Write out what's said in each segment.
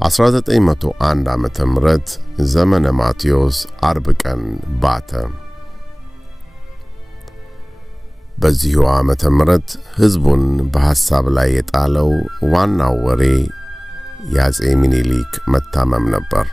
1901 ዓመተ ምህረት ዘመነ ማቴዎስ አርብ ቀን ባተ። በዚሁ ዓመተ ምህረት ሕዝቡን በሐሳብ ላይ የጣለው ዋናው ወሬ የአፄ ሚኒሊክ መታመም ነበር።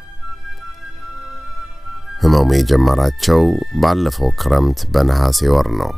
ሕመሙ የጀመራቸው ባለፈው ክረምት በነሐሴ ወር ነው።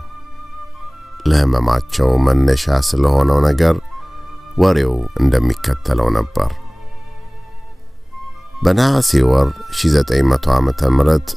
ለሕመማቸው መነሻ ስለሆነው ነገር ወሬው እንደሚከተለው ነበር። በነሐሴ ወር 1900 ዓመተ ምህረት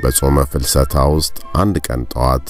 በጾመ ፍልሰታ ውስጥ አንድ ቀን ጠዋት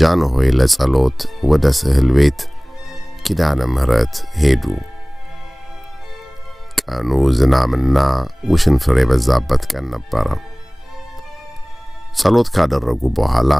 ጃንሆይ ለጸሎት ወደ ስዕል ቤት ኪዳነ ምሕረት ሄዱ። ቀኑ ዝናምና ውሽንፍር የበዛበት ቀን ነበረ። ጸሎት ካደረጉ በኋላ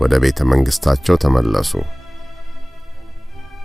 ወደ ቤተ መንግሥታቸው ተመለሱ።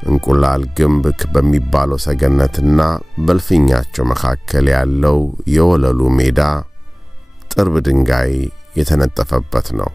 እንቁላል ግንብ በሚባለው ሰገነትና በልፍኛቸው መካከል ያለው የወለሉ ሜዳ ጥርብ ድንጋይ የተነጠፈበት ነው።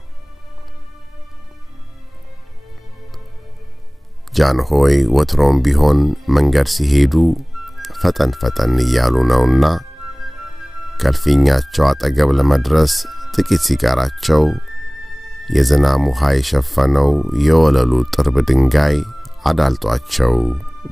ጃንሆይ ወትሮም ቢሆን መንገድ ሲሄዱ ፈጠን ፈጠን እያሉ ነውና ከልፍኛቸው አጠገብ ለመድረስ ጥቂት ሲቀራቸው የዝናብ ውሃ የሸፈነው የወለሉ ጥርብ ድንጋይ አዳልጧቸው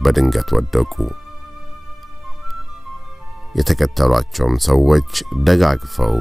በድንገት ወደቁ። የተከተሏቸውም ሰዎች ደጋግፈው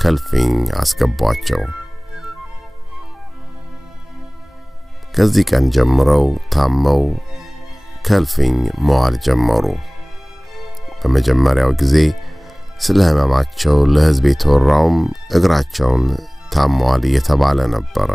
ከልፍኝ አስገቧቸው። ከዚህ ቀን ጀምረው ታመው ከልፍኝ መዋል ጀመሩ። በመጀመሪያው ጊዜ ስለ ሕመማቸው ለሕዝብ የተወራውም እግራቸውን ታመዋል እየተባለ ነበረ።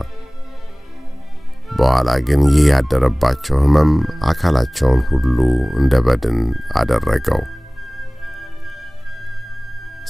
በኋላ ግን ይህ ያደረባቸው ሕመም አካላቸውን ሁሉ እንደ በድን አደረገው።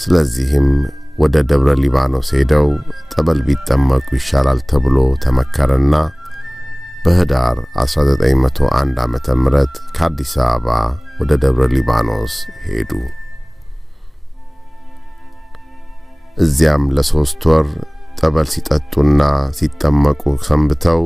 ስለዚህም ወደ ደብረ ሊባኖስ ሄደው ጠበል ቢጠመቁ ይሻላል ተብሎ ተመከረና በህዳር 1901 ዓመተ ምህረት ከአዲስ አበባ ወደ ደብረ ሊባኖስ ሄዱ። እዚያም ለሶስት ወር ጠበል ሲጠጡና ሲጠመቁ ሰንብተው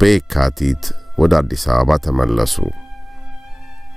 በየካቲት ወደ አዲስ አበባ ተመለሱ።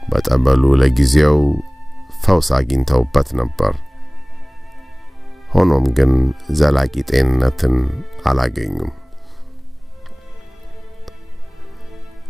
በጠበሉ ለጊዜው ፈውስ አግኝተውበት ነበር። ሆኖም ግን ዘላቂ ጤንነትን አላገኙም።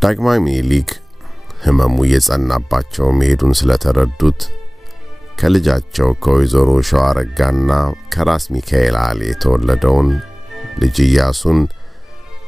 ዳግማዊ ምኒልክ ሕመሙ እየጸናባቸው መሄዱን ስለተረዱት ከልጃቸው ከወይዘሮ ሸዋረጋና ከራስ ሚካኤል አሊ የተወለደውን ልጅ ኢያሱን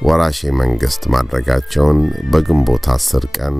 ወራሼ መንግሥት ማድረጋቸውን በግንቦት 10 ቀን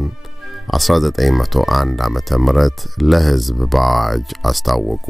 1901 ዓመተ ምህረት ለሕዝብ በአዋጅ አስታወቁ።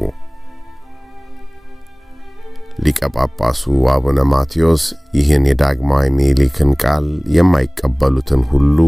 ሊቀ ጳጳሱ አቡነ ማቴዎስ ይህን የዳግማዊ ምኒልክን ቃል የማይቀበሉትን ሁሉ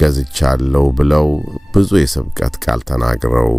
ገዝቻለሁ ብለው ብዙ የስብከት ቃል ተናግረው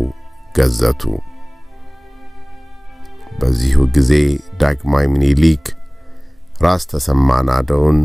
ገዘቱ። በዚሁ ጊዜ ዳግማዊ ምኒልክ ራስ ተሰማ ናደውን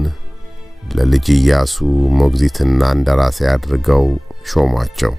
ለልጅ ኢያሱ ሞግዚትና እንደራሴ አድርገው ሾሟቸው።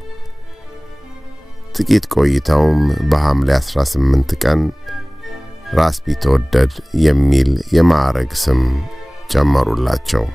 ጥቂት ቆይተውም በሐምሌ 18 ቀን ራስ ቢትወደድ የሚል የማዕረግ ስም ጨመሩላቸው።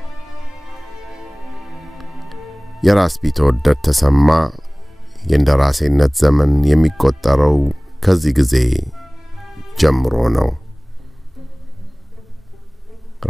የራስ ቢትወደድ ተሰማ የእንደራሴነት ዘመን የሚቆጠረው ከዚህ ጊዜ ጀምሮ ነው።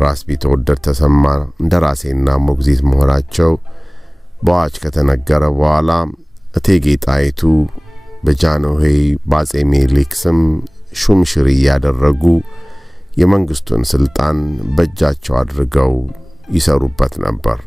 ራስ ቢትወደድ ተሰማ እንደራሴና ሞግዚት መሆናቸው በአዋጅ ከተነገረ በኋላ እቴጌ ጣይቱ በጃንሆይ በአፄ ምኒልክ ስም ሹምሽር እያደረጉ የመንግስቱን ስልጣን በእጃቸው አድርገው ይሰሩበት ነበር።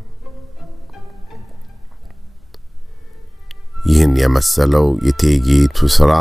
ይህን የመሰለው የእቴጌይቱ ሥራ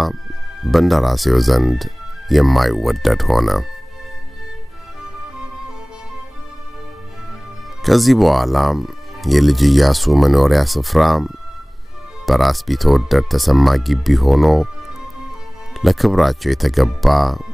በእንደራሴው ዘንድ የማይወደድ ሆነ። ከዚህ በኋላ የልጅ ኢያሱ መኖሪያ ስፍራ በራስ ቢትወደድ ተሰማ ግቢ ሆኖ ለክብራቸው የተገባ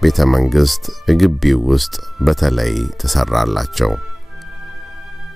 ቤተ መንግሥት ግቢው ውስጥ በተለይ ተሠራላቸው።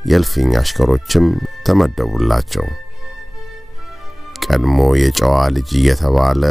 የእልፍኝ አሽከሮችም ተመደቡላቸው። ቀድሞ የጨዋ ልጅ እየተባለ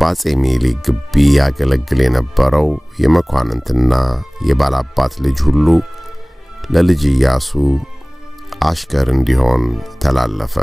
በአፄ ምኒልክ ግቢ ያገለግል የነበረው የመኳንንትና የባላባት ልጅ ሁሉ ለልጅ ኢያሱ አሽከር እንዲሆን ተላለፈ።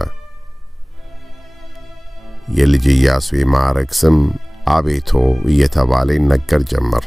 የልጅ ኢያሱ የማዕረግ ስም አቤቶ እየተባለ ይነገር ጀመር።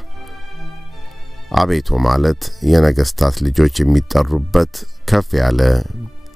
አቤቶ ማለት የነገሥታት ልጆች የሚጠሩበት ከፍ ያለ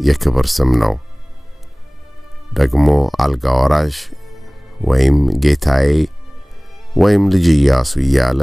የክብር ስም ነው። ደግሞ አልጋ ወራሽ ወይም ጌታዬ ወይም ልጅ ኢያሱ እያለ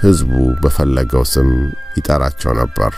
ሕዝቡ በፈለገው ስም ይጠራቸው ነበር።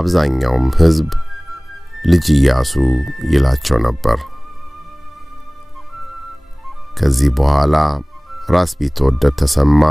አብዛኛውም ሕዝብ ልጅ ኢያሱ ይላቸው ነበር። ከዚህ በኋላ ራስ ቢትወደድ ተሰማ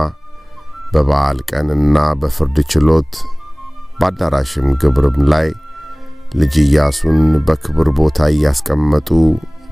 በበዓል ቀንና በፍርድ ችሎት በአዳራሽም ግብርም ላይ ልጅ ኢያሱን በክብር ቦታ እያስቀመጡ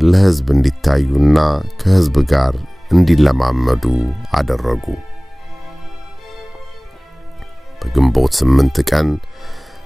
ለሕዝብ እንዲታዩና ከሕዝብ ጋር እንዲለማመዱ አደረጉ። በግንቦት ስምንት ቀን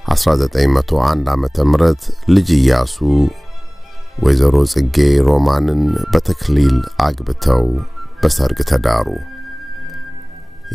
1901 ዓመተ ምህረት ልጅ ኢያሱ ወይዘሮ ጽጌ ሮማንን በተክሊል አግብተው በሰርግ ተዳሩ።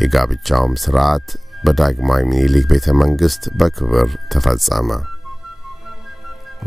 የጋብቻውም ሥርዓት በዳግማዊ ምኒልክ ቤተ መንግሥት በክብር ተፈጸመ።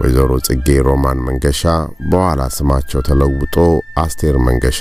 ወይዘሮ ጽጌ ሮማን መንገሻ በኋላ ስማቸው ተለውጦ አስቴር መንገሻ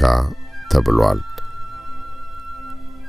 ተብሏል።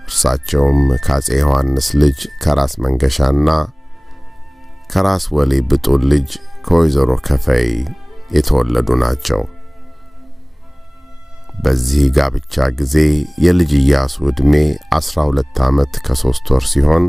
እርሳቸውም ከአፄ ዮሐንስ ልጅ ከራስ መንገሻና ከራስ ወሌ ብጡል ልጅ ከወይዘሮ ከፈይ የተወለዱ ናቸው። በዚህ ጋብቻ ጊዜ የልጅ ኢያሱ ዕድሜ ዐሥራ ሁለት ዓመት ከሦስት ወር ሲሆን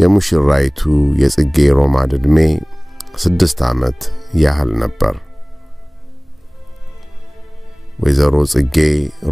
የሙሽራይቱ የጽጌ ሮማን ዕድሜ ስድስት ዓመት ያህል ነበር። ወይዘሮ ጽጌ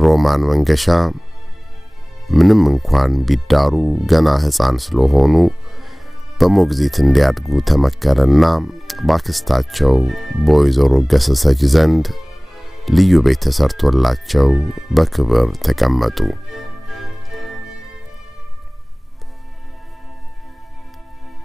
ሮማን መንገሻ ምንም እንኳን ቢዳሩ ገና ሕፃን ስለሆኑ በሞግዚት እንዲያድጉ ተመከረና ባክስታቸው በወይዘሮ ገሰሰች ዘንድ ልዩ ቤት ተሰርቶላቸው በክብር ተቀመጡ።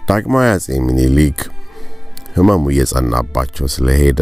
ዳግማዊ አፄ ምኒልክ ሕመሙ እየጸናባቸው ስለሄደ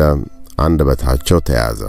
አንደበታቸው ተያዘ፣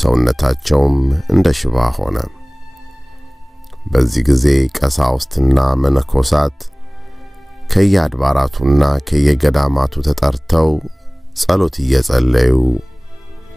ሰውነታቸውም እንደ ሽባ ሆነ። በዚህ ጊዜ ቀሳውስትና መነኮሳት ከየአድባራቱና ከየገዳማቱ ተጠርተው ጸሎት እየጸለዩ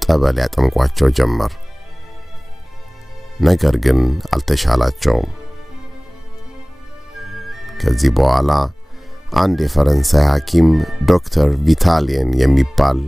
ጠበል ያጠምቋቸው ጀመር። ነገር ግን አልተሻላቸውም። ከዚህ በኋላ አንድ የፈረንሳይ ሐኪም ዶክተር ቪታሊየን የሚባል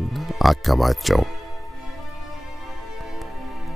አከማቸው።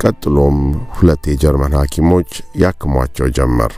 ቀጥሎም ሁለት የጀርመን ሐኪሞች ያክሟቸው ጀመር።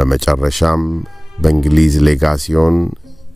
በመጨረሻም በእንግሊዝ ሌጋሲዮን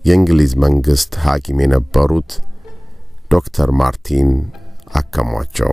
የእንግሊዝ መንግሥት ሐኪም የነበሩት ዶክተር ማርቲን አከሟቸው።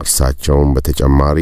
እርሳቸውም በተጨማሪ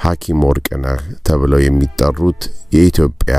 ሐኪም ወርቅነህ ተብለው የሚጠሩት የኢትዮጵያ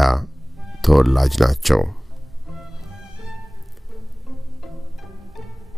ተወላጅ ናቸው።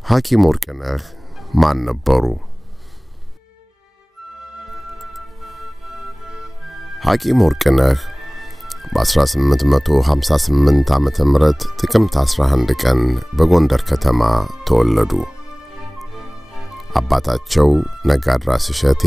ሐኪም ወርቅነህ ማን ነበሩ? ሐኪም ወርቅነህ በ1858 ዓመተ ምህረት ጥቅምት 11 ቀን በጎንደር ከተማ ተወለዱ። አባታቸው ነጋድራስ እሸቴ፣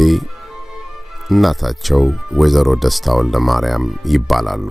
እናታቸው ወይዘሮ ደስታ ወልደ ማርያም ይባላሉ።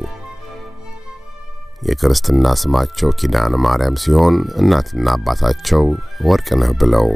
የክርስትና ስማቸው ኪዳነ ማርያም ሲሆን እናትና አባታቸው ወርቅነህ ብለው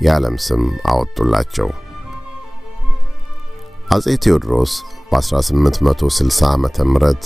የዓለም ስም አወጡላቸው። አጼ ቴዎድሮስ በ1860 ዓመተ ምህረት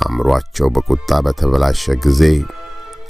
አእምሯቸው በቁጣ በተበላሸ ጊዜ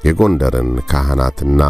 የጎንደርን ካህናትና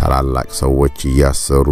ታላላቅ ሰዎች እያሰሩ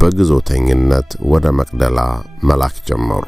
በግዞተኝነት ወደ መቅደላ መላክ ጀመሩ።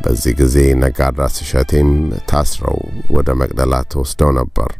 በዚህ ጊዜ ነጋድራስ እሸቴም ታስረው ወደ መቅደላ ተወስደው ነበር።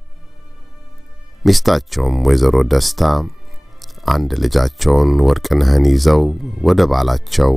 ሚስታቸውም ወይዘሮ ደስታ አንድ ልጃቸውን ወርቅነህን ይዘው ወደ ባላቸው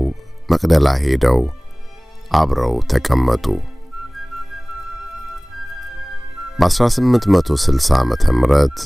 መቅደላ ሄደው አብረው ተቀመጡ። በ1860 ዓመተ ምህረት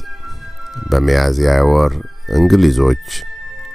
በሚያዝያ ወር እንግሊዞች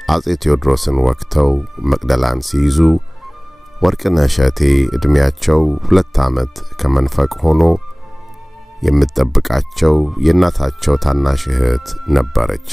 አጼ ቴዎድሮስን ወግተው መቅደላን ሲይዙ ወርቅነህ እሸቴ ዕድሜያቸው ሁለት ዓመት ከመንፈቅ ሆኖ የምትጠብቃቸው የእናታቸው ታናሽ እህት ነበረች።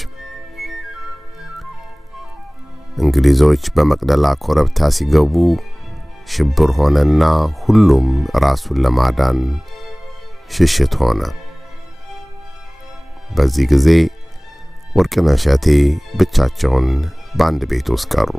እንግሊዞች በመቅደላ ኮረብታ ሲገቡ ሽብር ሆነና ሁሉም ራሱን ለማዳን ሽሽት ሆነ። በዚህ ጊዜ ወርቅነህ እሸቴ ብቻቸውን በአንድ ቤት ውስጥ ቀሩ።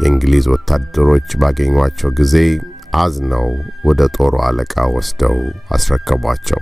የእንግሊዝ ወታደሮች ባገኟቸው ጊዜ አዝነው ወደ ጦሩ አለቃ ወስደው አስረከቧቸው።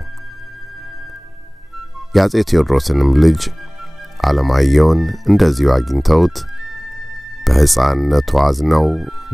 የአጼ ቴዎድሮስንም ልጅ አለማየሁን እንደዚሁ አግኝተውት በሕፃንነቱ አዝነው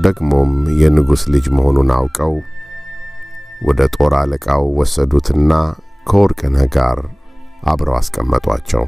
ደግሞም የንጉሥ ልጅ መሆኑን አውቀው ወደ ጦር አለቃው ወሰዱትና ከወርቅነህ ጋር አብረው አስቀመጧቸው።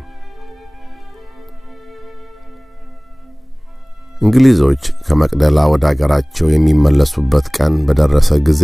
እንግሊዞች ከመቅደላ ወደ አገራቸው የሚመለሱበት ቀን በደረሰ ጊዜ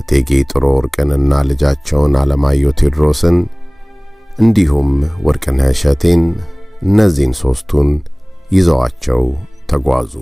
እቴጌ ጥሩ ወርቅንና ልጃቸውን አለማየሁ ቴዎድሮስን እንዲሁም ወርቅነህ እሸቴን እነዚህን ሦስቱን ይዘዋቸው ተጓዙ።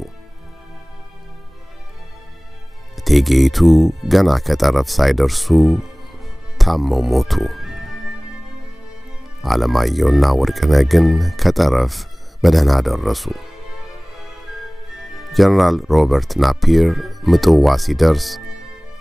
እቴጌይቱ ገና ከጠረፍ ሳይደርሱ ታመው ሞቱ። አለማየሁና ወርቅነህ ግን ከጠረፍ በደህና ደረሱ። ጀነራል ሮበርት ናፒር ምጽዋ ሲደርስ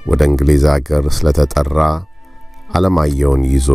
ወደ እንግሊዝ አገር ስለተጠራ አለማየሁን ይዞ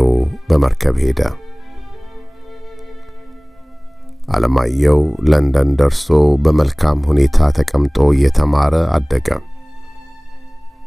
በመርከብ ሄደ። አለማየሁ ለንደን ደርሶ በመልካም ሁኔታ ተቀምጦ እየተማረ አደገ።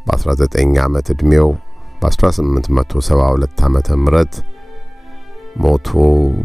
በ19 ዓመት ዕድሜው በ1872 ዓመተ ምህረት ሞቶ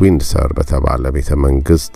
ዊንድሰር በተባለ ቤተ መንግሥት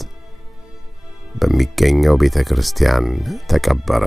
በሚገኘው ቤተ ክርስቲያን ተቀበረ።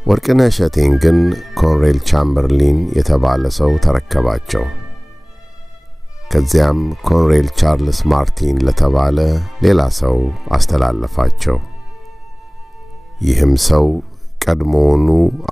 ወርቅነህ እሸቴን ግን ኮሎኔል ቻምበርሊን የተባለ ሰው ተረከባቸው። ከዚያም ኮሎኔል ቻርልስ ማርቲን ለተባለ ሌላ ሰው አስተላለፋቸው። ይህም ሰው ቀድሞውኑ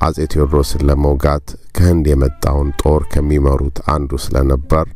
አጼ ቴዎድሮስን ለመውጋት ከህንድ የመጣውን ጦር ከሚመሩት አንዱ ስለነበር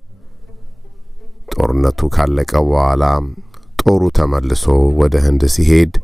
ጦርነቱ ካለቀ በኋላ ጦሩ ተመልሶ ወደ ህንድ ሲሄድ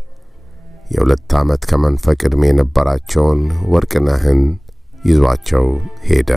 የሁለት ዓመት ከመንፈቅ ዕድሜ የነበራቸውን ወርቅነህን ይዟቸው ሄደ።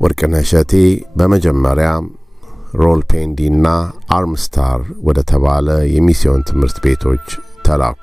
ወርቅነህ እሸቴ በመጀመሪያ ሮል ፔንዲና አርምስታር ወደ ተባለ የሚስዮን ትምህርት ቤቶች ተላኩ።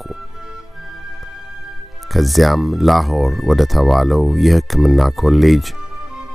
ከዚያም ላሆር ወደ ተባለው የሕክምና ኮሌጅ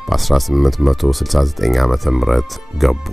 በ1869 ዓመተ ምህረት ገቡ።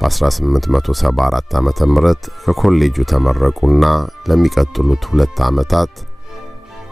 በ1874 ዓመተ ምህረት ከኮሌጁ ተመረቁና ለሚቀጥሉት ሁለት ዓመታት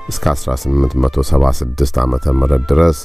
እስከ 1876 ዓመተ ምህረት ድረስ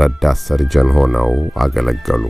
ረዳት ሰርጀን ሆነው አገለገሉ።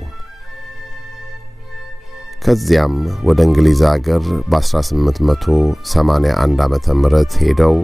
ከዚያም ወደ እንግሊዝ አገር በ1881 ዓመተ ምህረት ሄደው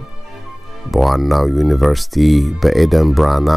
በዋናው ዩኒቨርሲቲ በኤደንብራና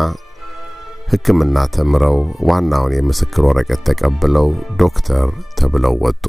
ሕክምና ተምረው ዋናውን የምስክር ወረቀት ተቀብለው ዶክተር ተብለው ወጡ።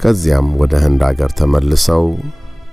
ከዚያም ወደ ህንድ አገር ተመልሰው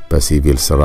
በሲቪል ሥራ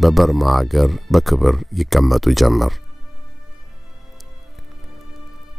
በበርማ አገር በክብር ይቀመጡ ጀመር።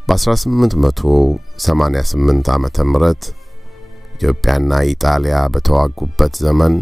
በ1888 ዓመተ ምህረት ኢትዮጵያና ኢጣሊያ በተዋጉበት ዘመን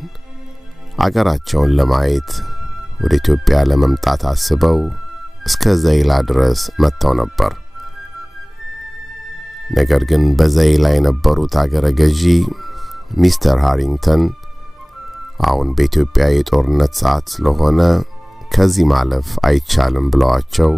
አገራቸውን ለማየት ወደ ኢትዮጵያ ለመምጣት አስበው እስከ ዘይላ ድረስ መጥተው ነበር። ነገር ግን በዘይላ የነበሩት አገረ ገዢ ሚስተር ሃሪንግተን አሁን በኢትዮጵያ የጦርነት ሰዓት ስለሆነ ከዚህ ማለፍ አይቻልም ብለዋቸው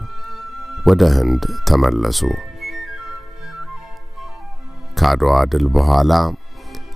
ወደ ህንድ ተመለሱ። ከአድዋ ድል በኋላ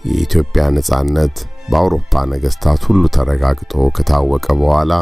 የኢትዮጵያ ነጻነት በአውሮፓ ነገሥታት ሁሉ ተረጋግጦ ከታወቀ በኋላ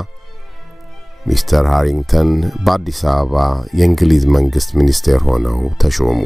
ሚስተር ሃሪንግተን በአዲስ አበባ የእንግሊዝ መንግሥት ሚኒስቴር ሆነው ተሾሙ።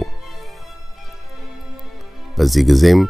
በዚህ ጊዜም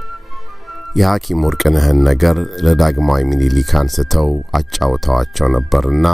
የሐኪም ወርቅነህን ነገር ለዳግማዊ ሚኒሊክ አንስተው አጫውተዋቸው ነበርና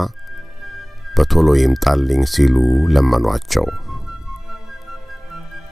በቶሎ ይምጣልኝ ሲሉ ለመኗቸው።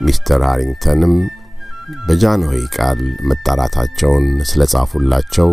ሚስተር ሃሪንግተንም በጃንሆይ ቃል መጠራታቸውን ስለ ጻፉላቸው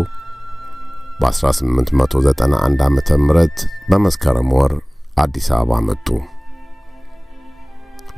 በ1891 ዓመተ ምህረት በመስከረም ወር አዲስ አበባ መጡ።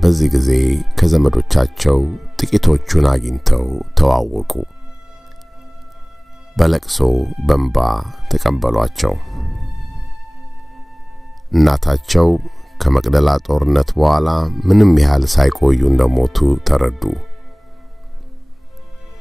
በዚህ ጊዜ ከዘመዶቻቸው ጥቂቶቹን አግኝተው ተዋወቁ። በለቅሶ በንባ ተቀበሏቸው። እናታቸው ከመቅደላ ጦርነት በኋላ ምንም ያህል ሳይቆዩ እንደሞቱ ተረዱ።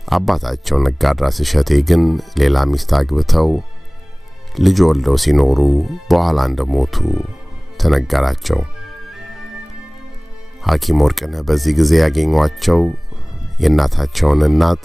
አባታቸው ነጋድራስ እሸቴ ግን ሌላ ሚስት አግብተው ልጅ ወልደው ሲኖሩ በኋላ እንደሞቱ ተነገራቸው። ሐኪም ወርቅነህ በዚህ ጊዜ ያገኟቸው የእናታቸውን እናት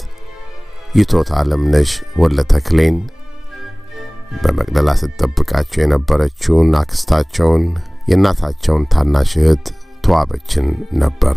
ይቶት ዓለምነሽ ወለ ተክሌን በመቅደላ ስትጠብቃቸው የነበረችውን አክስታቸውን የእናታቸውን ታናሽ እህት ተዋበችን ነበር።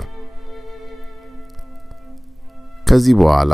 ከዚህ በኋላ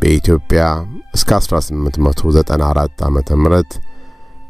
በኢትዮጵያ እስከ 1894 ዓመተ ምህረት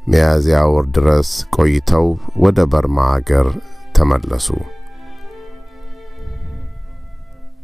ሚያዝያ ወር ድረስ ቆይተው ወደ በርማ አገር ተመለሱ።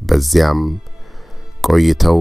በዚያም ቆይተው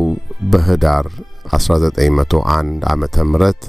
በህዳር 1901 ዓመተ ምህረት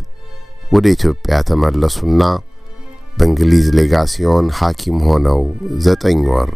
ወደ ኢትዮጵያ ተመለሱና በእንግሊዝ ሌጋሲዮን ሐኪም ሆነው ዘጠኝ ወር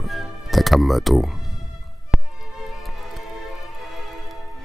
ተቀመጡ።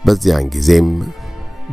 በዚያን ጊዜም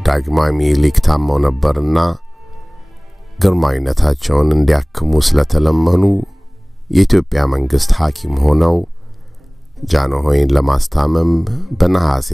ዳግማዊ ምኒልክ ታመው ነበርና ግርማዊነታቸውን እንዲያክሙ ስለተለመኑ የኢትዮጵያ መንግሥት ሐኪም ሆነው ጃንሆይን ለማስታመም በነሐሴ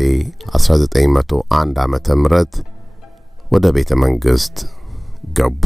1901 ዓመተ ምህረት ወደ ቤተ መንግሥት ገቡ።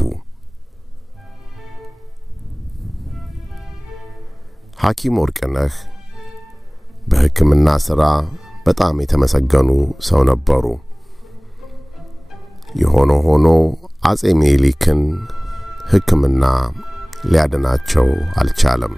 ሐኪም ወርቅነህ በሕክምና ሥራ በጣም የተመሰገኑ ሰው ነበሩ። የሆነ ሆኖ አጼ ምኒልክን ሕክምና ሊያድናቸው አልቻለም።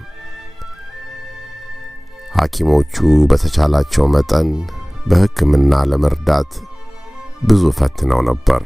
ሐኪሞቹ በተቻላቸው መጠን በሕክምና ለመርዳት ብዙ ፈትነው ነበር።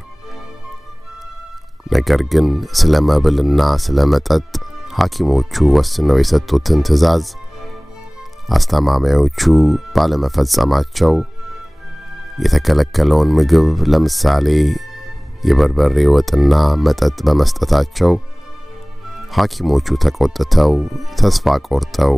ነገር ግን ስለ መብልና ስለ መጠጥ ሐኪሞቹ ወስነው የሰጡትን ትእዛዝ አስተማማዮቹ ባለመፈጸማቸው የተከለከለውን ምግብ ለምሳሌ የበርበሬ ወጥና መጠጥ በመስጠታቸው ሐኪሞቹ ተቆጥተው ተስፋ ቆርጠው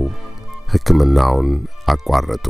ሕክምናውን አቋረጡ።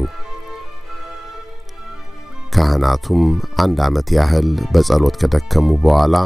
ካህናቱም አንድ ዓመት ያህል በጸሎት ከደከሙ በኋላ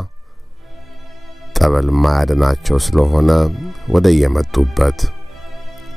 ጠበል ማያድናቸው ስለሆነ ወደ የመጡበት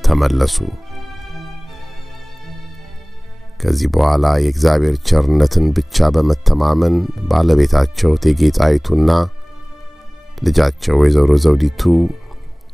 ተመለሱ። ከዚህ በኋላ የእግዚአብሔር ቸርነትን ብቻ በመተማመን ባለቤታቸው እቴጌ ጣይቱና ልጃቸው ወይዘሮ ዘውዲቱ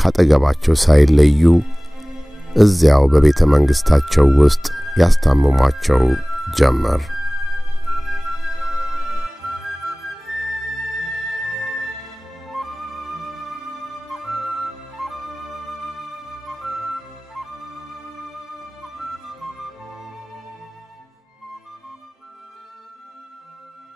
ካጠገባቸው ሳይለዩ እዚያው በቤተ መንግሥታቸው ውስጥ ያስታምሟቸው ጀመር።